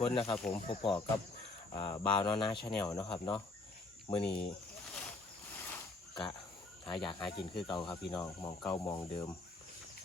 คนนะครับผมพบปอกับอ่าบาวนอนาชาแนลนาะครับเนาะมื้อนี้กะหาอยากหากินคือเก่าครับพี่น้องมองเก่ามองเดิม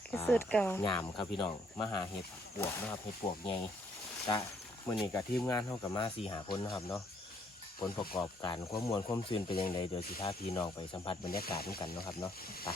คือสุดเก่ายามครับพี่น้องมาหาเห็ดปวกนะครับเห็ดปวกไงกะมื้อนี้กะทีมงานเท่ากับมาสี่หาคนนะครับเนาะผลประกอบการความมวลความซื่นเป็นยังไงเดี๋ยวสิพาพี่น้องไปสัมผัสบรรยากาศด้วยกันเนาะครับเนาะไป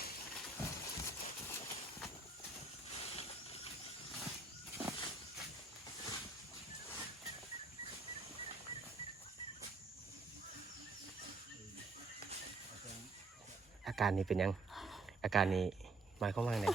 การนี้เป็นยัง อาการนี้หมายความว่าไง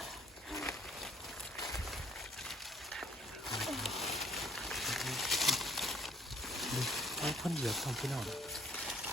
ดูไอ้คนเหยียบทำพี่น้อง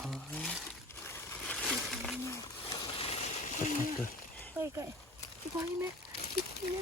อ๋อขอโทษด้วยเฮ้ยไก่พี่บอยแม่พี่บอยแม่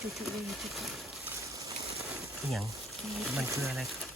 จุดจุดเลยจุดอย่างมันคืออะไรครับ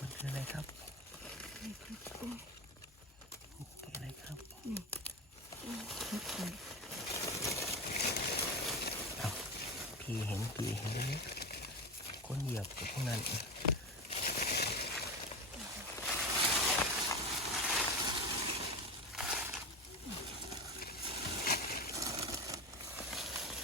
มันคืออะไรครับ ออะไรครับเอาพี่เห็นพี่เห็นแล้วเนี่ยคนเหยียบกับพวกนั้น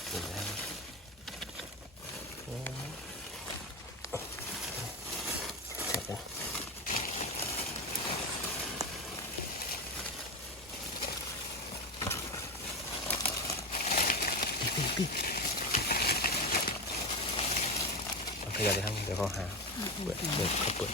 เห็นแล้วโอ้เสร็จแล้ว ปีปีเอาขยับไปทางเดี๋ยวเขาหาเปิดเปิดเขาเปิด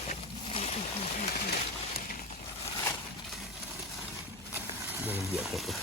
เดี๋ยวมันเหยียบหมดเลย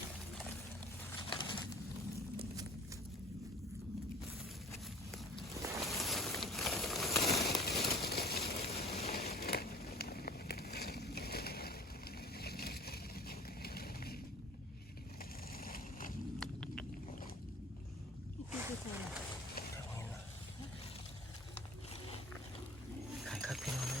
ขายครับพี่น้องนะ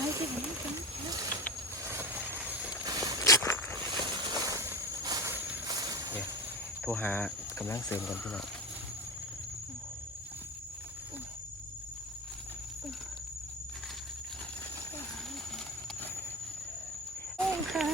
ให้ไปไหนกัน เนี่ยโทรหากำลังเสริมกันพี่น้องโอ้ค่ะ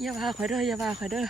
อย่าว่าข่อยเด้ออย่าว่าข่อยเด้อ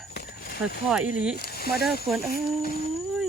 ข่อยพ่ออีหลีมาเด้อฝนเอ้ย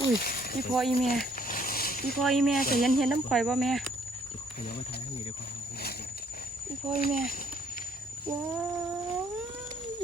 อุ้ยพี่พ่ออีแม่พี่พ่ออีแม่จะเห็นเห็นน้ำข่อยบ่แม่เดี๋ยวมาทานให้มีเดี๋ยวก่อนอีพ่ออีแม่ว้าว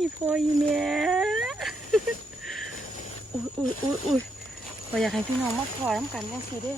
อีพ่ออีแม่อุ้ยอุ้ยอุ้ยอุ้ยขออยากให้พี่น้องมาพอน้ำกันจังสิเด้อ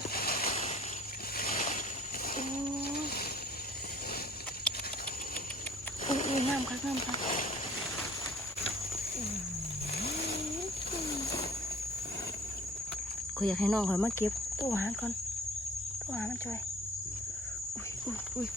อ้ยอุ้ยอุ้ยน้ำคักน้ำคักขอยอยากให้น้องขอยมาเก็บตัวอาหารก่อนตัวอาหารมันช่วยอุ้ยอุ้ยอุ้ย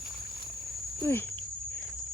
อุ้ย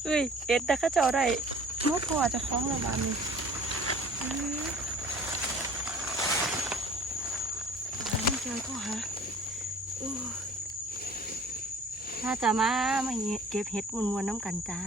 อุ้ยเอ็ดแต่ข้าเจ้าได้ มดพอจะคล้องระบาดนี่าไม่เจอก็หาอู้น่าจะมามาเก็บเห็ดมวนๆน้ำกันจ้า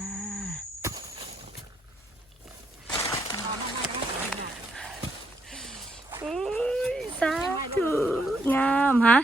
สาธุงามฮะ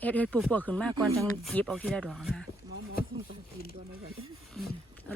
เฮ็ดเฮ็ดปลูกขึ้นมากก่อนจังหยิบเอาทีละดอกนะ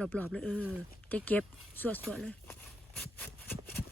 รอบๆเลยเออจะเก็บสวดๆเลย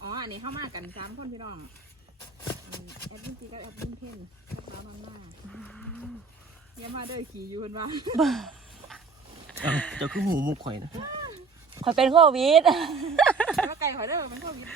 อ๋อ อันนี้เข้ามากันสามคนพี่น้องอืมแอปเปิ้ลจีกับแอปเปิ้ลเพ่นกับสาวมันมาเยี่ยมมาเด้อขี่อยูนว่าเอาเจ้าคือหูมุกข่อยนะขอยเป็นโควิด แล้วไก่หอยเด้อมันเข้าวิทย์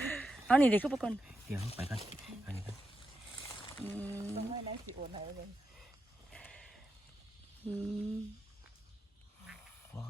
เอานี่เด็กขึ้นไปก่อนเดี๋ยวไปกันอันนี้กันอืมต้องไม่ได้ขี่โอนไหนเลยอืมว้า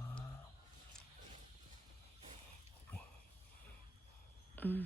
วอืม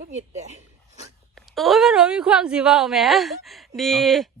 ก็บิดเด้โอ้ยมันบ่มีความสิเว้าแหมดี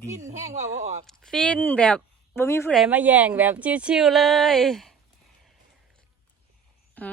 ดีฟินแห้งว่าบ่ออกฟินแบบบ่มีผู้ใดมาแย่งแบบชิวๆเลย อื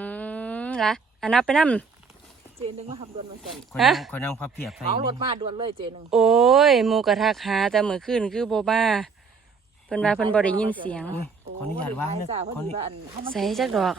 มละอันนับไปนำเจนึงมาทำด่วนมาสั่นคนนั่งคนนั่งพับเพียบใส่เอารถมาด่วนเลยเจนึง โอ้ยหมูกระทักหาแต่มื้อคืนคือบ่มา เพิ่นว่าเพิ่นบ่ได้ยินเสียงอุ๊ยขออนุญาตวางนะจ้าขพอออนุดีญาว่าตอันเขามาใส่จักดอก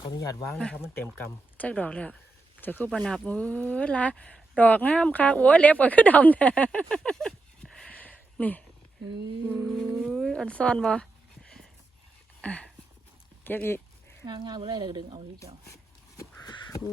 ขออนุญาตวางนะครับ มันเต็มกจักดอกแล้วจะคือบ่นับโอ้ยละดอกงามค่ะโอ้ยเล็บก็คือดำแท้นี่อืโอ้มยอันซ่อนบ่อะเก็บอีกงามงามบ่ได้เลยดึงเอาดิเจ้าโอ้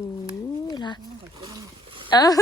ยละงามกว่าเจ้ามันอ้าว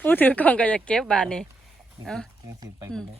ผู้ถือกล่องก็จะเก็บบานนี่ำเอ้าเรื่องสิไปคนเล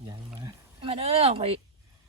ยเออย้ายมามาเด้อไป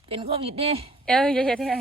เป็นโควิดนี่เอ้ยอย่าเฮ็ดแห้ง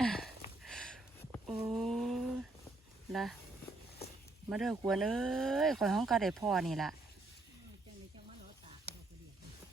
อะโอ้ยละมาเด้อควรเอ้ยข่อยห้องก็ได้พ่อนี่ล่ะ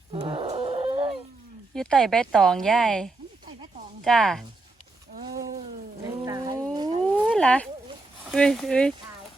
โอ้ยอยู่ใต้ใบตองยายใส่ใบตองจ้าเออโอ้ยล่ะเฮ้ยเฮ้ย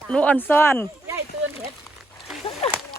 หนูอ่อนซ่อนยายตื่นเห็ด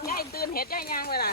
ยายตื่นเห็ดยายยางเวลา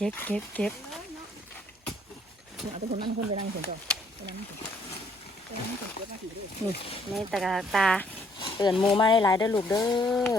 เก็บเก็บเก็บเอาไปคนนั่งคนไปนั่งคนเจ้าไปนั่งคนไปนั่งคนเก็บมาถือด้วยนี่ในตากาตาเตื่นหมูมาได้หลายๆเด้อลูกเด้อ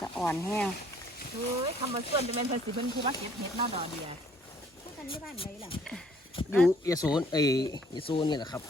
สะอ่อนแห้งเฮ้ยทำมาส่วนจะเป็นภาษีเป็นผู้ว่าเก็บเห็ดนอกดอกเดียอยู่ยโซนเอ้ยยโซนนี่แหละครับ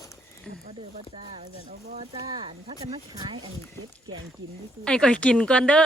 บ่เด้อบ่จ้าว่าซั่นเอาบ่จ้าอันถ้ากันมาขายอันเก็บแกงกินซื่อๆไอ้ก่อยกินก่อนเด้อ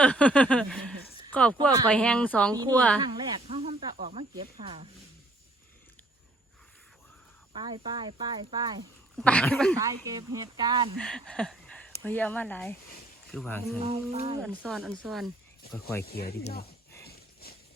ครอบครัวก่อยแห้งสองครัวปีนี้ครั้งแรกเขาห้ องตาออกมาเก็บค่ะ ไป้ายป้ายป้ายป้ายไปป้ายเก็บเห็ดกันเฮ้ยเอามาหลายคือวางโอ้ใส่ยอันซ่อนอันซ่อนค่อยๆเคลียร์ดิพี่น้อง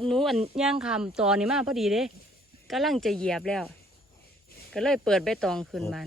หนูอันย่างคำตอนนี้มาพอดีเด้กำลังจะเหยียบแล้ว ก็เลยเปิดใบตองขึ้นมา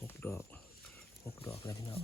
หกดอกหกดอกแล้วพี่น้อง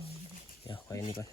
เดี๋ยวคอยอันนี้ก่อน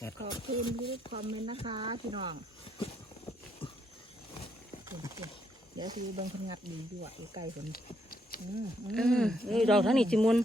งัดขอบคุณที่คอมเมนต์นะคะพี่น้อง เดี๋ยวคือเบิ่งคนงัดดีดีกว่าอยู่ใกล้คนอืมอือืมมนี่ดอกทั้งนี้จิมุน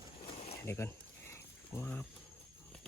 เดี๋ยวกันว้าบ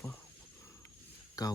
ว้าเก้า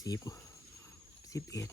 สิบสิบเอ็ด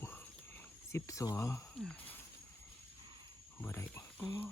สิบสองบ่ได้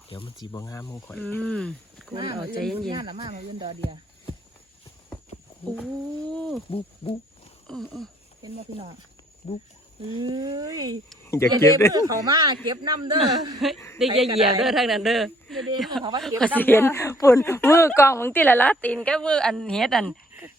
เดี๋ยวมันจีบ่งามของข่อยอืมคุณเอาใจเย็นๆละมามาเย็นดอเดียๆโอ้บุ๊บบุ๊บอืมอืมเห็นบ่พี่น้องบุ๊บ เอ้ยอย่าเก็บเด้เด้อเขามาเก็บน้ำเด้อเด็กอย่าเหยียบเด้อทางนั้นเด้ออย่าเด้อเขามาเก็บก็น้ำเสีเด้ยนอปุ่นมือกองมึงตีละละตีนก็มืออันเฮ็ดอัน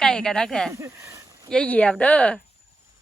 ใกล้กันนักแท้อย่าเหยียบเด้อ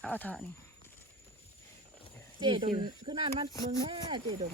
เอาเถอะนี่เจดมคือนานมันเบิ่งแม่เจดม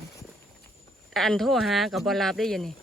อันโทรหากับบอลาบได้อยังนี่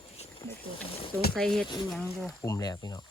ไม่เกิดสงสัยเฮ็ดอีหยังอยู่ปุ่มแล้วพี่น้อง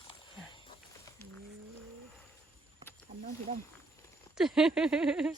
ทำน้องสีดำ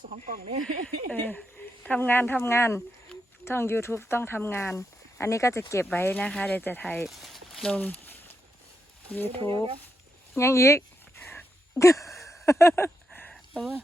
สองกล่องนี่เออทำงานทำงานช่อง YouTube ต้องทำงาน อันนี้ก็จะเก็บไว้นะคะ เดี๋ยวจะถ่ายลง YouTube ยังอีกเอามา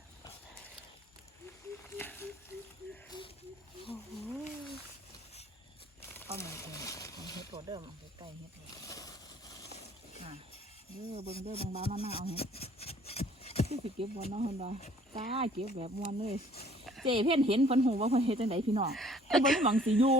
เอาหมูเอาเฮ็ดโรดเด้อมาใกล้ๆเฮ็ดเลยอะเด้อเบิ่งเด้อเบิ่งบ้านมันน่าเอาเฮ็ด ที่สิเก็บมวนเนาะเพิ่นบ่กล้าเก็บแบบมวนเลย เจเพ่นเห็นเพิ่นหูว่าเพิ่นเฮ็ดจังไดพี่น้องเพิ่นบ่มีหวังสิอยู่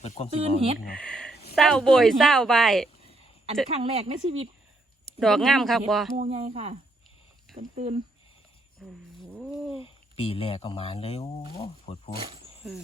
เปิดความตื่นเฮ็ดพี่น้องเศร้าโบยเศร้าใบาย อันครั้งแรกในชีวิตดอกงามครับบ่เฮ็ดหมูใหญ่ค่ะเพิ่นตื่นปีแรกก็มานเลยโอ้ปวดพู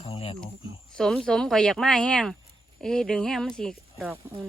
ครั้งแรกของปีสมสมข่อยอยากมาแห้งเอ้ยดึงแห้งมันสิดอกมัน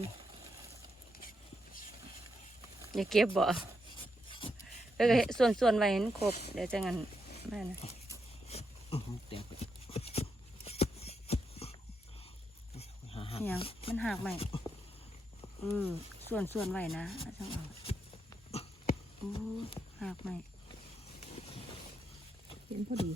อย่าเก็บบ่ ก็ส่วนส่วนๆไว้เห็นครบเดี๋ยวจะงั้นมานะอื้อหือแตกไปหาหาอิหยังมันหักไหมอืมส่วนส่วนๆไว้นะเอาจังเอาโอ้หักไหมเห็นพอดี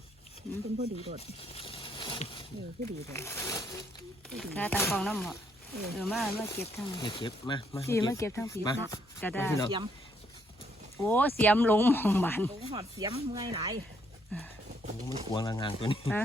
เป็นพอดีโดดเออพอดีเลยพอดีหน้าตังกองน้ำเหมาะเออเดี๋ยวมามาเก็บทั้งอย่าเก็บมามาสีมาเก็บเก็บทั้งผีมากระดาษพี่น้องเสียม โอ้เสียมลงหมองบานโอ้หอดเสียมเมื่อยหลายโอ้มันขวางละงางตัวนี้ฮะ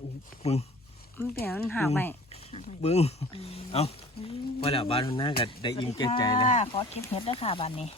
อู้ปึ้งมันเปลี่ยนมันหักไหมบึ้งเอาพอแล้วบ้านหน้าก็ได้อิ่มแก่ใจแล้วขอเก็บเห็ดด้วยค่ะบ้านนี้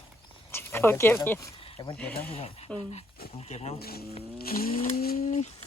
ขอเก็บเห็ดแต่มันเก็บน้ำพี่น้องอืมมันเก็บน้ำ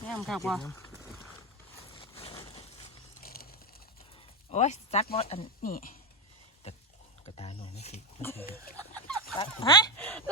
งามครับว่าโอ้ยจักบออันนี่ กระตาหน่อยไม่สิมันสิจักฮะ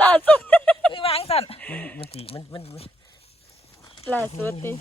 ล่าสุดคือวางสันมันสิมันมันมันล่าสุดติ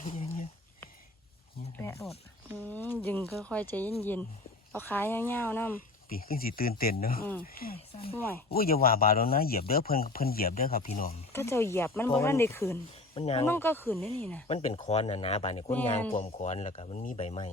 แปะโดดอืมดึงค่อยๆใจเย็นๆเอาขายยาวๆน้ปีขึ้นสิตื่นเต้นเนาะำอืมโอ้ยสั้นห่วยอุ้ยอย่าว่าบาดแล้วนะเหยียบเด้อเพิ่นเพิ่นเหยียบเด้อครับพี่น้องก็เจ้าเหยียบมันบ่ทันได้ขืนมันยามังนต้องก็ขืนได้นี่นะมันเป็นคอนนะนะบานนี้คนแม่นยางกลมคอนแล้วก็มันมีใบไม้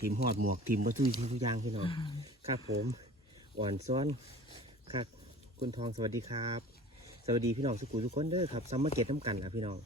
ทีมหอดหมวกทีมวัตถุสิ่งทุกอย่างพี่น้องครับผมอ่อนซ้อนครับคุณทองสวัสดีครับ สวัสดีพี่น้องสุขุมทุกคนเด้อครับซัมเมอร์เกตน้ำกันครับพี่น้อง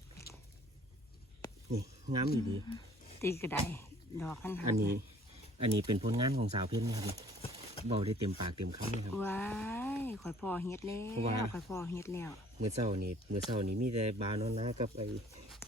นี่งามอยู่ดีตีกระไดดอกขันหาอันนี้ อันนี้เป็นผลงานของสาวเพ็ญนะครับเบาได้เต็มปากเต็มคำเลยครับว้ายข่อยพอเฮ็ดแล้เพราะว่าวข่อยพอเฮ็ดแล้วเมื่อเช้านี้เมื่อเช้านี้มีแต่บาวเนาะนะกับไอ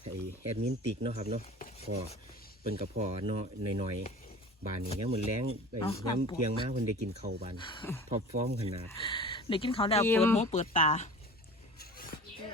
ไอแอดมินติกเนาะครับเนาะพอเป็นกับพอเนาะหน่อยๆ บานนี้ยังเหมือนแรงไอ้น้ำเพียงมากเพิ่นได้กินข้าวบานพอฟ้อมขนาดเด็กกินเขาวแล้วเปิดหูเปิดตา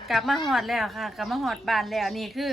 กลับมาหอดแล้วค่ะ กลับมาหอดบ้านแล้วนี่คือ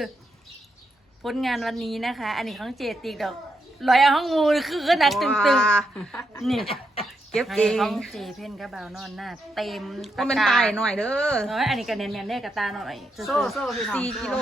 ผลงานวันนี้นะคะ อันนี้ของเจติกดอกลอยเอาห้องงูคือขนาดตึงๆนี่ เก็บอันเอนี้งของเจเพ่นกระเบานอนหน้า เต็มก็เป็นตายหน่อยเด้อน้อยอันนี้ก็แน่นๆได้กับตาหน่อยโซ่โซ่พี่น้องสี่กิโล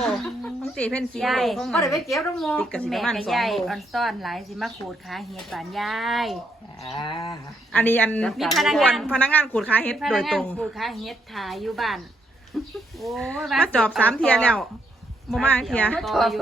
ต้องตีเพ่นสี่ยาโลยของก็มันได้ไปเก็บน้ำมูติดกับสิประมาณแม่สองยายโลออนซ่อนหลายสิมาขูดขาเห็ดบานยายอันนี้อันมีพนักงานพนักงานขูดขาเฮ็ดโดยตรงพนักงานขูดขาเห็ดถ่ายอยู่บ้านโอ้ยมาจอบสามเทียแล้วบ่มาเทียต่ออยู่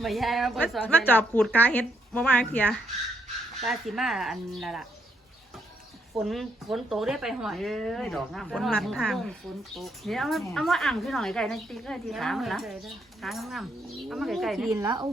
ไม่ใช่ว่ามาสอนมาจอบขูดขาเฮ็ดบ่มาเทียว่าสิมาอันนั่นล่ะ ฝนฝนตกได้ไปหอยเอ้ยดอกงามฝนลัดทาง ฝนตกเดี๋ยวเอามาเอามาอ่างพี่น้องไก่ในตีก็ทีขามันละขางามๆเอามาไก่ๆกินี่นแล้วโอ้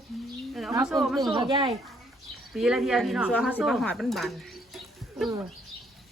เออเอามาโซ่มาโซ่ยายปีละเทียพี่น้องส่วนเอาเขามาสิโซ่มาหอดมันบานเออ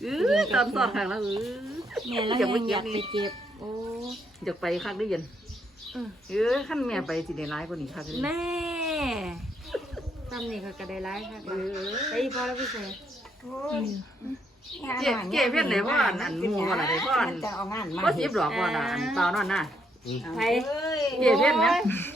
เออตอนตอนข้างแล้วเออแม่แล้วยังอยากไปเก็บโอ้อยากไปคักได้เย็นเออเออขั้นแม่ไปสิได้ร้ายกว่านี้คักเลยแม่ทำนี่ก็กระไดร้ายค่ะเออไปพอแล้วพี่เส กเจ๊เจ๊เพี้ยนไหนพ่ออันหมูอะไรไหนพ่ออันจะเอางานมาก็สิบดอกพ่อน่ะอันเปล่านอนน่ะ ไปเจ๊เพี้ยนไหม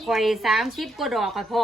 ข่อยสามสิบก็ดอกข่อยพอ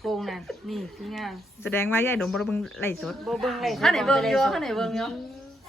โคงนั่นนี่พี่งามแสดงว่ายายดมบ่ได้เบิ่งไล่สดโบเบิ้งเลยข้างไหนเบิ่งอยู่ข้างไหนเบิ่งอยู่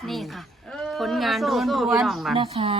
นี่ค่ะเออ ผลงานโซ่ร้โซ่วนพี่น้องมันๆนะคะ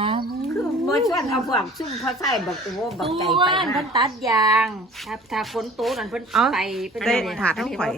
คือบ่ชวนเอาพวกซุ่มเขาใส่บักโอ้บักไก่อ้วไปนนะเพิ่นตัดยางถ้าถ้าฝนตกนั่นเพิ่นเอ้าไปเป็นได้ไงถาดทั้งข่อย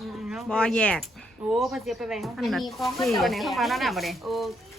อืมเนาะบ่แยก โอ้เพิ่นเสียไปไว้ห้องอันนั้นมีของก็ที่ตัวไหนเข้ามาแล้วน่ะบ่เด้โอ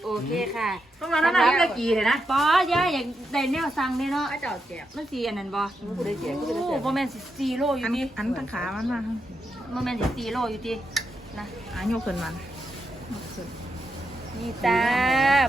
โอเคค่ะเข้ามาแล้วน่ะนี่ละกี่เลยนะปอย่าอยากได้แนวสั่งเด้เนาะไอ้เจ้าแจกมันสิอันนั้นบ่ผู้ใดแจกผู้ใดโอ้แจกบ่แม่นสิ4โลออัยู่นดิอันทั้งขามันมาบ่แม่นสิ4โลอยู่ดินะอะยกขึ้นมันนี่ จ้า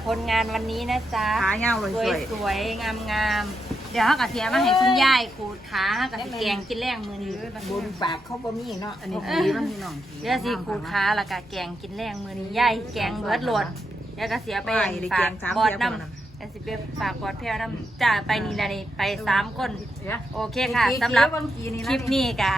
ผลงานวันนี้นะจ๊ะขายาวเลยสสวยวยสวยงามงามๆเดี๋ยวเฮากะเสียมาให้คุณยายขูดขาเฮากะสิแกงกินแรงมื้อนี้บุญปากเขาบ่มีเนาะอันนี้กี่มันพี่น้องเดี๋ยวสิขูดขาแล้วก็แกงกินแรงมื้อนี้ยายแกงเบิดโหลดเดี๋ยวก็เสียไปไปได้แกงสามบอดเทียบน้คนนั้นำแล้วสิไปฝากบอดแพ้น้ำจ้าไปนี่ละนี่ไปสามคนเดี๋ยวโอเคค่ะสำหรับเมื่อกี้นี่คนะลิปนี้ก็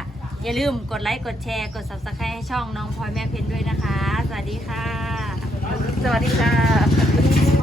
อย่าลืมกดไลค์ กดแชร์ กด subscribe ให้ช่องน้องพลอยแม่เพนด้วยนะคะ สวัสดีค่ะ สวัสดีค่ะ